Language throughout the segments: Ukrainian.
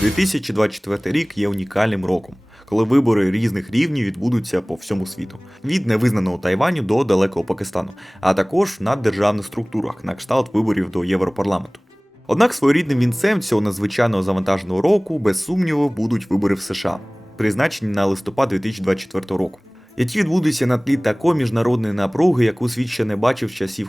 2024 рік є унікальним роком, коли вибори різних рівнів відбудуться по всьому світу, від невизнаного Тайваню до далекого Пакистану, а також в наддержавних структурах на кшталт виборів до Європарламенту. Однак своєрідним вінцем цього надзвичайно завантаженого року, без сумніву, будуть вибори в США, призначені на листопад 2024 року, які відбудуться на тлі такої міжнародної напруги, яку світ ще не бачив з часів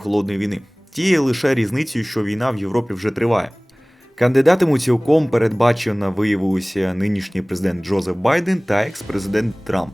холодної війни. Тією лише різницею, що війна в Європі вже триває. Кандидатами цілком передбачено виявилися нинішній президент Джозеф Байден та екс-президент Трамп,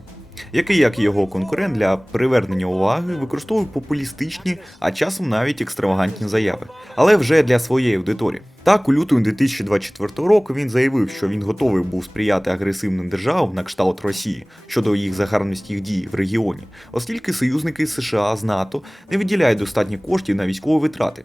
який, як його конкурент для привернення уваги, використовує популістичні, а часом навіть екстравагантні заяви, але вже для своєї аудиторії. Так, у лютому 2024 року він заявив, що він готовий був сприяти агресивним державам на кшталт Росії щодо їх загарбницьких дій в регіоні, оскільки союзники США з НАТО не виділяють достатньо коштів на військові витрати.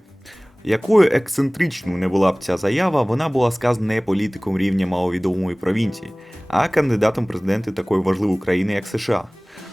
Якою ексцентричною не була б ця заява, вона була сказана не політиком рівня маловідомої провінції, а кандидатом президенти такої важливої країни, як США.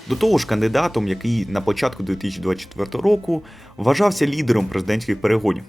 До того ж, кандидатом, який на початку 2024 року вважався лідером президентських перегонів.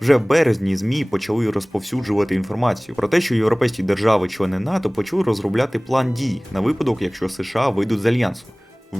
Вже в березні ЗМІ почали розповсюджувати інформацію про те, що європейські держави-члени НАТО почали розробляти план дій на випадок, якщо США вийдуть з альянсу.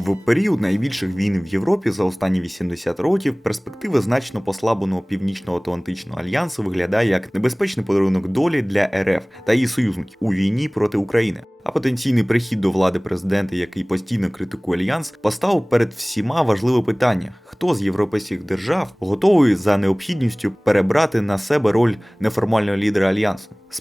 В період найбільших війн в Європі за останні 80 років перспектива значно послабленого північно-атлантичного альянсу виглядає як небезпечний подарунок долі для РФ та її союзників у війні проти України. А потенційний прихід до влади президента, який постійно критикує альянс, поставив перед всіма важливе питання: хто з європейських держав готовий за необхідністю перебрати на себе роль неформального лідера альянсу? З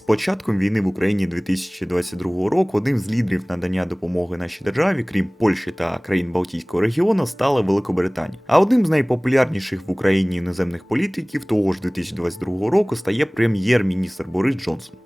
початком війни в Україні 2022 року одним з лідерів надання допомоги нашій державі, крім Польщі та країн Балтійського регіону, стала Великобританія. А одним з найпопулярніших в Україні іноземних політиків того ж 2022 року стає прем'єр-міністр Борис Джонсон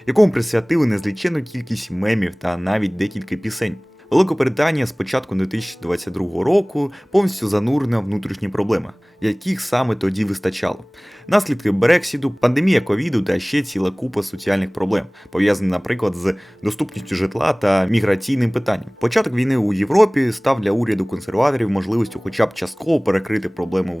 якому присвятили незлічену кількість мемів та навіть декілька пісень. Великобританія з початку 2022 року повністю занурена внутрішні проблеми, яких саме тоді вистачало. Наслідки Брексіду, пандемія ковіду та ще ціла купа соціальних проблем, пов'язаних, наприклад, з доступністю житла та міграційним питанням. Початок війни у Європі став для уряду консерваторів можливістю, хоча б частково перекрити проблеми у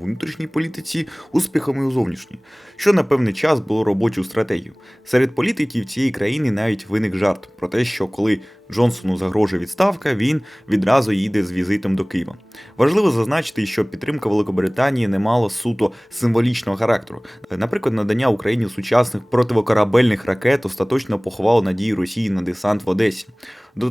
внутрішній політиці успіхами у зовнішній, що на певний час було робочою стратегією. Серед політиків цієї країни навіть виник жарт про те, що коли Джонсону загрожує відставка, він відразу їде з візитом до Києва. Важливо зазначити, що підтримка Великобританії не мала суто символічного характеру. Наприклад, надання Україні сучасних противокорабельних ракет остаточно поховало надії Росії на десант в Одесі. До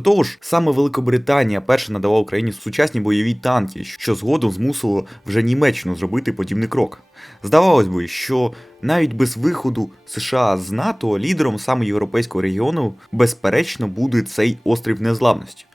того ж, саме Великобританія перша надала Україні сучасні бойові танки, що згодом змусило вже Німеччину зробити подібний крок. Здавалось би, що навіть без виходу США з НАТО лідером саме європейського регіону безперечно буде цей острів незламності.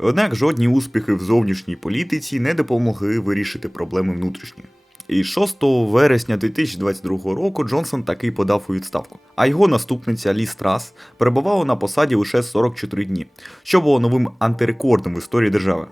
Однак жодні успіхи в зовнішній політиці не допомогли вирішити проблеми внутрішні. І 6 вересня 2022 року Джонсон таки подав у відставку, а його наступниця Лі Страс перебувала на посаді лише 44 дні, що було новим антирекордом в історії держави.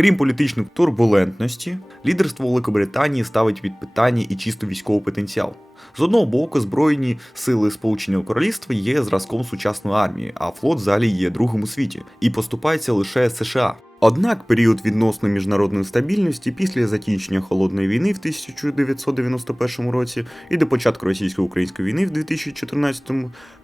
Крім політичної турбулентності, лідерство Великобританії ставить під питання і чисто військовий потенціал. З одного боку, збройні сили Сполученого Королівства є зразком сучасної армії, а флот взагалі є другим у світі і поступається лише США. Однак період відносно міжнародної стабільності після закінчення холодної війни в 1991 році і до початку російсько-української війни в 2014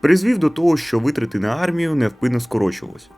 призвів до того, що витрати на армію невпинно скорочувалися.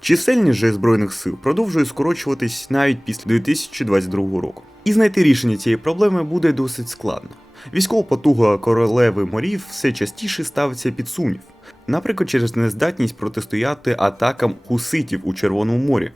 Чисельність же збройних сил продовжує скорочуватись навіть після 2022 року. І знайти рішення цієї проблеми буде досить складно. Військова потуга королеви морів все частіше ставиться під сумнів, наприклад, через нездатність протистояти атакам хуситів у Червоному морі.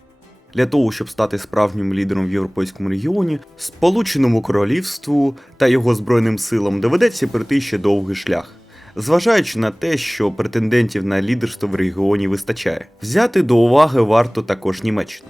Для того, щоб стати справжнім лідером в європейському регіоні, Сполученому Королівству та його збройним силам доведеться пройти ще довгий шлях. Зважаючи на те, що претендентів на лідерство в регіоні вистачає, взяти до уваги варто також Німеччину.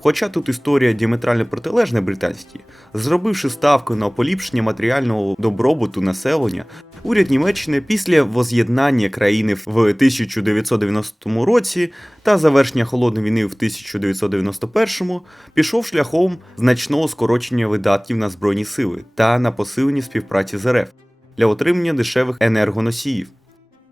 Хоча тут історія діаметрально протилежна британській, зробивши ставку на поліпшення матеріального добробуту населення, уряд Німеччини після воз'єднання країни в 1990 році та завершення холодної війни в 1991 пішов шляхом значного скорочення видатків на збройні сили та на посилення співпраці з РФ для отримання дешевих енергоносіїв.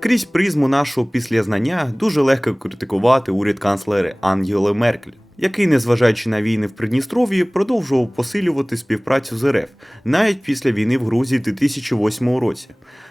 Крізь призму нашого післязнання дуже легко критикувати уряд канцлери Ангели Меркель який, незважаючи на війни в Придністров'ї, продовжував посилювати співпрацю з РФ навіть після війни в Грузії 2008 році.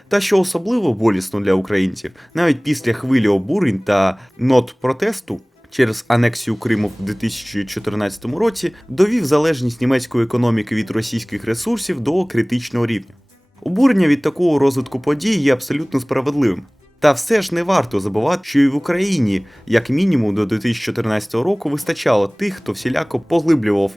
Та що особливо болісно для українців, навіть після хвилі обурень та нот протесту. Через анексію Криму в 2014 році довів залежність німецької економіки від російських ресурсів до критичного рівня. Обурення від такого розвитку подій є абсолютно справедливим. Та все ж не варто забувати, що і в Україні, як мінімум, до 2014 року вистачало тих, хто всіляко поглиблював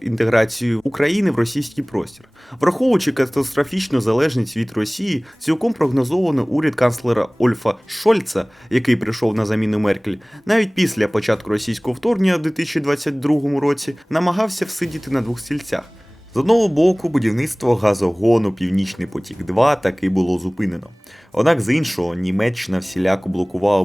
інтеграцію України в російський простір, враховуючи катастрофічну залежність від Росії, цілком прогнозовано уряд канцлера Ольфа Шольца, який прийшов на заміну Меркель, навіть після початку російського вторгнення в 2022 році намагався всидіти на двох стільцях. З одного боку, будівництво газогону Північний потік 2 таки було зупинено. Однак з іншого, Німеччина всіляко блокувала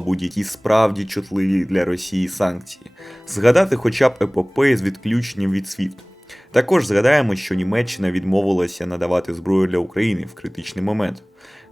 будь-які справді чутливі для Росії санкції. Згадати хоча б епопеї з відключенням від світу. Також згадаємо, що Німеччина відмовилася надавати зброю для України в критичний момент.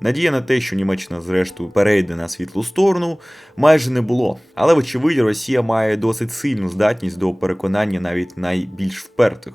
Надія на те, що Німеччина зрештою перейде на світлу сторону, майже не було. Але, вочевидь, Росія має досить сильну здатність до переконання навіть найбільш впертих.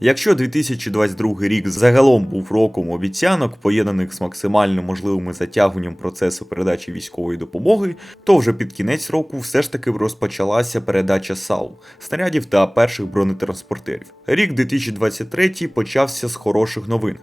Якщо 2022 рік загалом був роком обіцянок, поєднаних з максимально можливим затягуванням процесу передачі військової допомоги, то вже під кінець року все ж таки розпочалася передача САУ, снарядів та перших бронетранспортерів. Рік 2023 почався з хороших новин.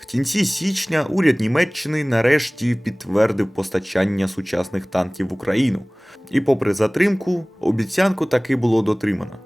В кінці січня уряд Німеччини нарешті підтвердив постачання сучасних танків в Україну. І, попри затримку, обіцянку таки було дотримано.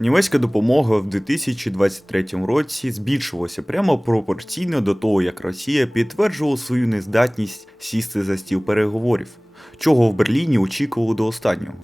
Німецька допомога в 2023 році збільшилася прямо пропорційно до того, як Росія підтверджувала свою нездатність сісти за стіл переговорів, чого в Берліні очікували до останнього.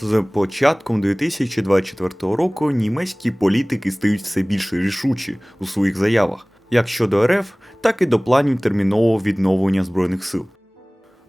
З початком 2024 року німецькі політики стають все більш рішучі у своїх заявах, як щодо РФ, так і до планів термінового відновлення збройних сил.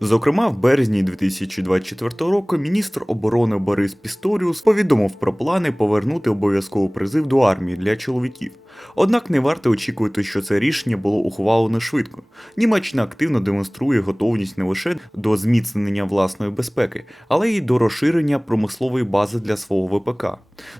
Зокрема, в березні 2024 року міністр оборони Борис Пісторіус повідомив про плани повернути обов'язковий призив до армії для чоловіків. Однак не варто очікувати, що це рішення було ухвалено швидко. Німеччина активно демонструє готовність не лише до зміцнення власної безпеки, але й до розширення промислової бази для свого ВПК.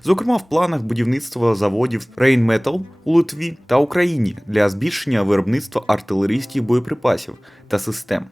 Зокрема, в планах будівництва заводів Rheinmetall у Литві та Україні для збільшення виробництва артилерійських боєприпасів та систем.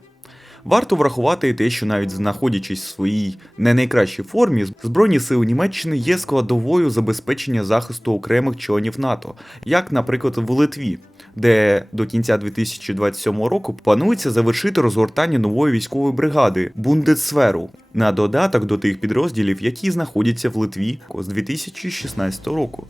Варто врахувати і те, що навіть знаходячись в своїй не найкращій формі, Збройні сили Німеччини є складовою забезпечення захисту окремих членів НАТО, як, наприклад, в Литві. Де до кінця 2027 року планується завершити розгортання нової військової бригади Бундесверу на додаток до тих підрозділів, які знаходяться в Литві з 2016 року.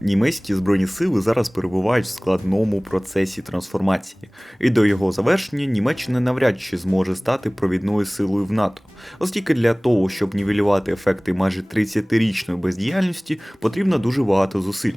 Німецькі збройні сили зараз перебувають в складному процесі трансформації, і до його завершення Німеччина навряд чи зможе стати провідною силою в НАТО, оскільки для того, щоб нівелювати ефекти майже 30-річної бездіяльності, потрібно дуже багато зусиль.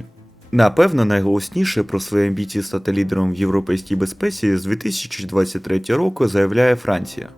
Напевно, найголосніше про свої амбіції стати лідером в європейській безпеці з 2023 року заявляє Франція.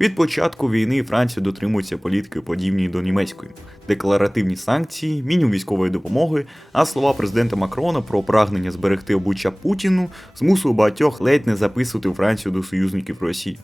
Від початку війни Франція дотримується політики подібні до німецької, декларативні санкції, мінімум військової допомоги, а слова президента Макрона про прагнення зберегти обличчя Путіну змусили багатьох ледь не записувати Францію до союзників Росії.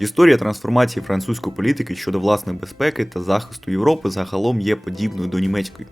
Історія трансформації французької політики щодо власної безпеки та захисту Європи загалом є подібною до німецької.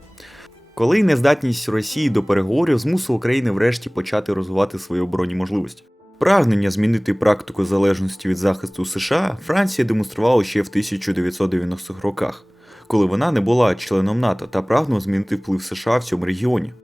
Коли нездатність Росії до переговорів змусила країни врешті почати розвивати свої оборонні можливості. Прагнення змінити практику залежності від захисту США Франція демонструвала ще в 1990-х роках, коли вона не була членом НАТО та прагнула змінити вплив США в цьому регіоні.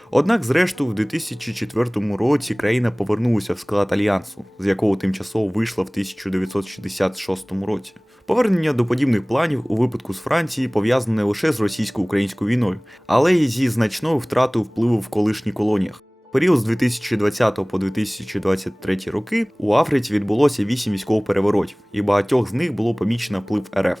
Однак, зрештою, в 2004 році країна повернулася в склад альянсу, з якого тимчасово вийшла в 1966 році. Повернення до подібних планів у випадку з Франції пов'язане не лише з російсько-українською війною, але й зі значною втратою впливу в колишніх колоніях період з 2020 по 2023 роки у Африці відбулося 8 військових переворотів, і багатьох з них було помічено вплив РФ,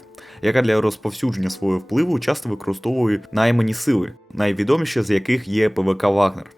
яка для розповсюдження свого впливу часто використовує наймані сили, найвідоміше з яких є ПВК Вагнер.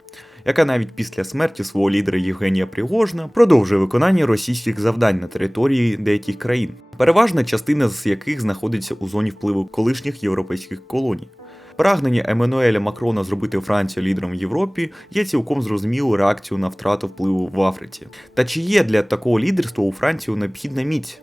Яка навіть після смерті свого лідера Євгенія Пригожна продовжує виконання російських завдань на території деяких країн, переважна частина з яких знаходиться у зоні впливу колишніх європейських колоній. Прагнення Еммануеля Макрона зробити Францію лідером в Європі є цілком зрозумілою реакцією на втрату впливу в Африці. Та чи є для такого лідерства у Франції необхідна міць?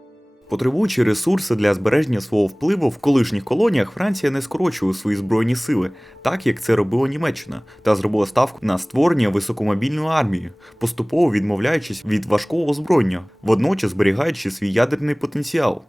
Потребуючи ресурси для збереження свого впливу в колишніх колоніях, Франція не скорочує свої збройні сили, так як це робила Німеччина, та зробила ставку на створення високомобільної армії, поступово відмовляючись від важкого озброєння, водночас зберігаючи свій ядерний потенціал.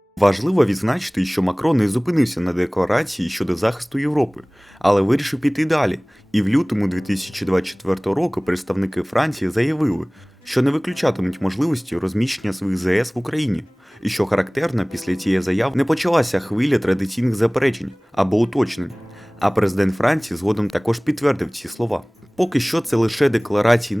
Важливо відзначити, що Макрон не зупинився на декларації щодо захисту Європи, але вирішив піти далі. І в лютому 2024 року представники Франції заявили, що не виключатимуть можливості розміщення своїх ЗС в Україні. І що характерно, після цієї заяви не почалася хвиля традиційних заперечень або уточнень. А президент Франції згодом також підтвердив ці слова. Поки що це лише декларації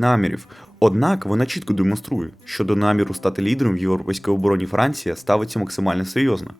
намірів, однак вона чітко демонструє, що до наміру стати лідером в європейській обороні Франція ставиться максимально серйозно.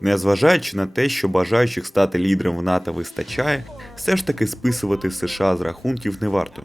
Незважаючи на те, що бажаючих стати лідером в НАТО вистачає, все ж таки списувати США з рахунків не варто.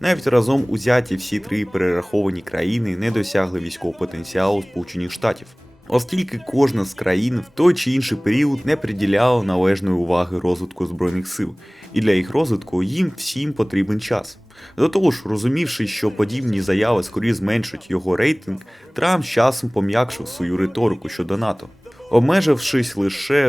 Навіть разом узяті всі три перераховані країни не досягли військового потенціалу Сполучених Штатів, оскільки кожна з країн в той чи інший період не приділяла належної уваги розвитку збройних сил, і для їх розвитку їм всім потрібен час. До того ж, розумівши, що подібні заяви скоріше зменшать його рейтинг, Трамп з часом пом'якшив свою риторику щодо НАТО, обмежившись лише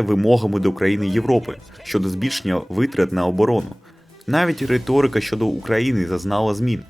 вимогами до країни Європи щодо збільшення витрат на оборону. Навіть риторика щодо України зазнала змін.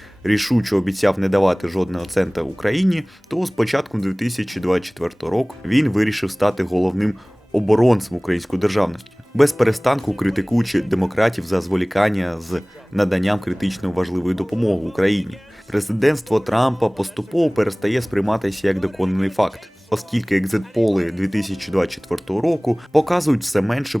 Рішуче обіцяв не давати жодного цента Україні, то з початком 2024 року він вирішив стати головним оборонцем української державності, без перестанку критикуючи демократів за зволікання з наданням критично важливої допомоги Україні. Президентство Трампа поступово перестає сприйматися як доконаний факт, оскільки екзитполи 2024 року показують все меншу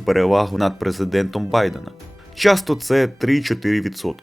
перевагу над президентом Байдена. Часто це 3-4%.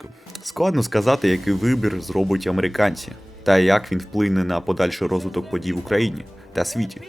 Складно сказати, який вибір зробить американці, та як він вплине на подальший розвиток подій в Україні та світі.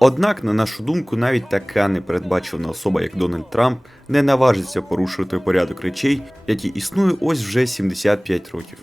Однак, на нашу думку, навіть така непередбачувана особа, як Дональд Трамп, не наважиться порушити порядок речей, які існує ось вже 75 років.